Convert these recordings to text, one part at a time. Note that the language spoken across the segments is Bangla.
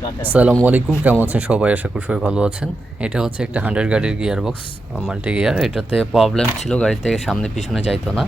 আসসালামু আলাইকুম, কেমন আছেন সবাই? আশা করি সবাই ভালো আছেন। এটা হচ্ছে একটা হান্ড্রেড গাড়ির গিয়ার বক্স মাল্টি গিয়ার এটাতে প্রবলেম ছিল, গাড়ি থেকে সামনে পিছনে যাইতো না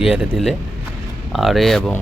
গিয়ারে দিলে। আর এ এবং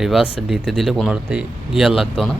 রিভার্স ডিতে দিলে কোনোটাতেই গিয়ার লাগতো না।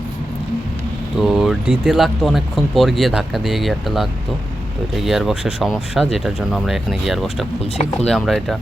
তো ডিতে লাগতো অনেকক্ষণ পর গিয়ে ধাক্কা দিয়ে গিয়ারটা লাগতো। তো এটা গিয়ার বক্সের সমস্যা, যেটার জন্য আমরা এখানে গিয়ার বক্সটা খুলছি। খুলে আমরা এটা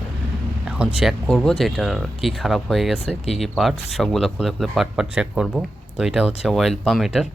এখন চেক করব যে এটার কী খারাপ হয়ে গেছে, কী কী পার্টস সবগুলো খুলে খুলে পার্ট পার্ট চেক করব। তো এটা হচ্ছে অয়েল পাম্প এটার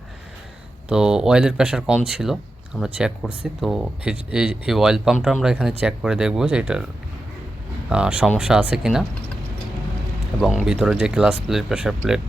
তো অয়েলের প্রেশার কম ছিল, আমরা চেক করছি, তো এই- এই অয়েল পাম্পটা আমরা এখানে চেক করে দেখব যে এটার সমস্যা আছে কি না এবং ভিতরে যে ক্লাস প্লেট প্রেশার প্লেট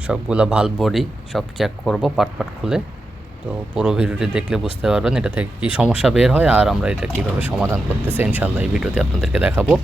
সবগুলো ভালো বডি সব চেক করব পার্ট পার্ট খুলে। তো পুরো ভিডিওটি দেখলে বুঝতে পারবেন এটা থেকে কী সমস্যা বের হয় আর আমরা এটা কীভাবে সমাধান করতেছি। ইনশাল্লাহ এই ভিডিওতে আপনাদেরকে দেখাবো।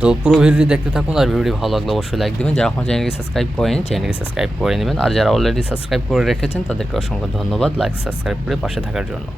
তো পুরো ভিডিওটি দেখতে থাকুন আর ভিডিওটি ভালো লাগলে অবশ্যই লাইক দেবেন। যারা এখন চ্যানেলকে সাবস্ক্রাইব করেন, চ্যানেলকে সাবস্ক্রাইব করে নেবেন। আর যারা অলরেডি সাবস্ক্রাইব করে রেখেছেন, তাদেরকে অসংখ্য ধন্যবাদ লাইক সাবস্ক্রাইব করে পাশে থাকার জন্য।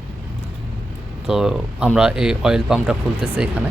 তো আমরা এই অয়েল পাম্পটা খুলতেছি এখানে।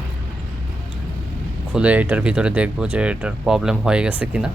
খুলে এটার ভিতরে দেখব যে এটার প্রবলেম হয়ে গেছে কি না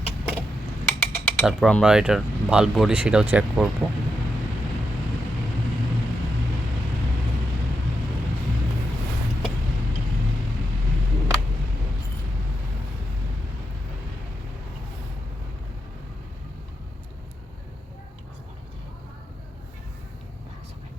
তারপর আমরা এটার ভালো বডি সেটাও চেক করব।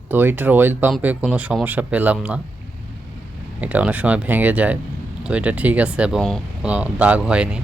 তো এটার অয়েল পাম্পে কোনো সমস্যা পেলাম না। এটা অনেক সময় ভেঙে যায়। তো এটা ঠিক আছে এবং কোনো দাগ হয়নি।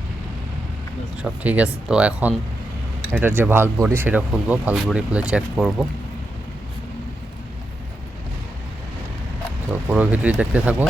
সব ঠিক আছে। তো এখন এটার যে ভালো বডি সেটা খুলবো। ভালো বডি খুলে চেক করব। তো পুরো ভিডিও দেখতে থাকুন।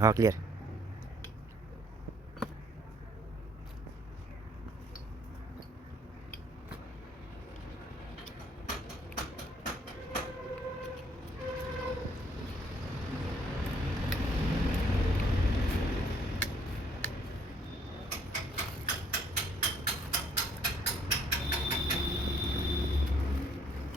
হ্যাঁ ক্লিয়ার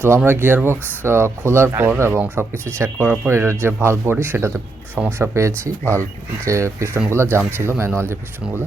তো আমরা গিয়ারবক্স খোলার পর এবং সব কিছু চেক করার পর এটার যে ভালো বডি সেটাতে সমস্যা পেয়েছি। ভালো যে পিস্টনগুলো জাম ছিল ম্যানুয়াল যে পিস্টনগুলো।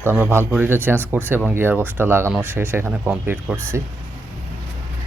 তো আমরা ভালো বডিটা চেঞ্জ করছি এবং গিয়ার গিয়ারবক্সটা লাগানো শেষ এখানে কমপ্লিট করছি।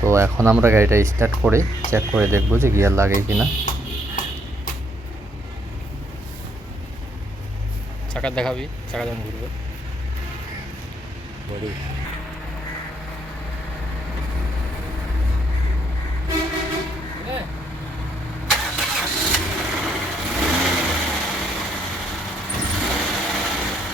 তো এখন আমরা গাড়িটা স্টার্ট করে চেক করে দেখব যে গিয়ার লাগে কি না চাকা দেখাবি চাকা যখন ঘুরবে।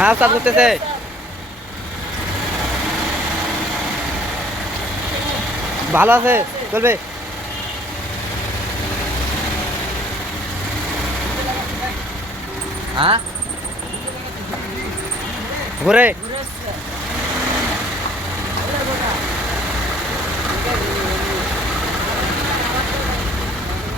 हाँ सब कुत्ते से भाला से, चल बे। हाँ? घुरे।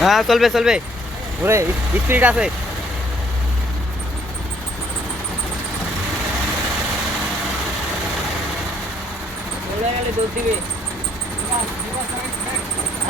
हाँ चल बे चल बे। ঘুরে স্পিড আছে।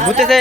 ঘুরতেছে।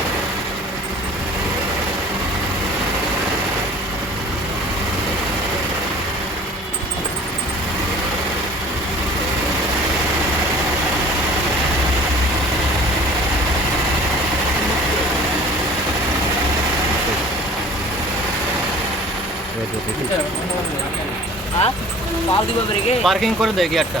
পার্কিং করে দে গিয়ারটা।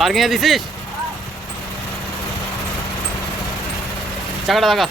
পার্কিং এ দিছিস? চাকাটা লাগা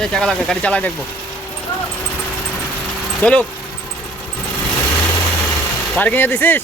এই চাকা লাগা গাড়ি চালাই দেখব। চলুক। পার্কিং এ দিছিস?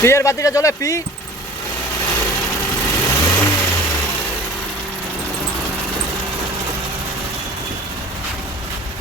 পি এর বাতিটা চলে, পি।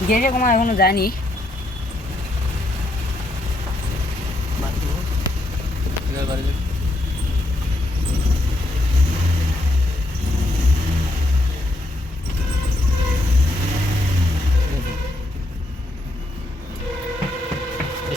গেছে কমা এখনও যায়নি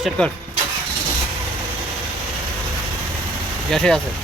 স্টার্ট কর। গ্যাসে আছে।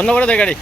বন্ধ করে দে গাড়ি।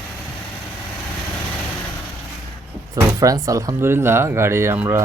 তো ফ্রেন্ডস আলহামদুলিল্লাহ, গাড়ি আমরা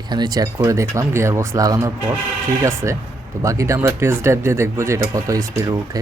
এখানে চেক করে দেখলাম গিয়ার বক্স লাগানোর পর। ঠিক আছে, তো বাকিটা আমরা টেস্ট ড্রাইভ দিয়ে দেখব যে এটা কত স্পিডে উঠে।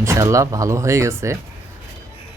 ইনশাল্লাহ ভালো হয়ে গেছে।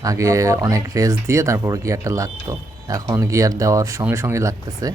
আগে অনেক রেস দিয়ে তারপর গিয়ারটা লাগতো। এখন গিয়ার দেওয়ার সঙ্গে সঙ্গে লাগতেছে।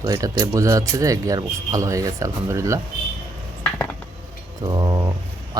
তো এটাতে বোঝা যাচ্ছে যে গিয়ার বক্স ভালো হয়ে গেছে, আলহামদুলিল্লাহ। তো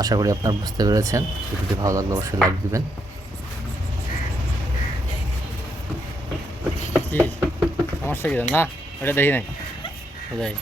আশা করি আপনারা বুঝতে পেরেছেন। ভিডিওটি ভালো লাগলে অবশ্যই লাইক দিবেন। কি? সমস্যা কি না? ওটা দেখি নাই। ওটাই।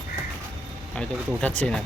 আমি তোকে তো উঠাচ্ছি না।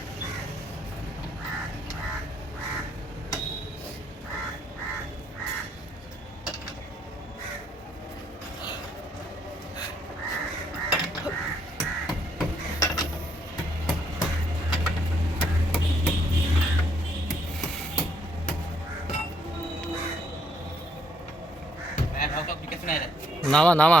নামা নামা।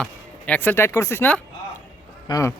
এক্সেল টাইট করছিস না? হ্যাঁ।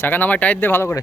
চাকা নামায় টাইট দে ভালো করে।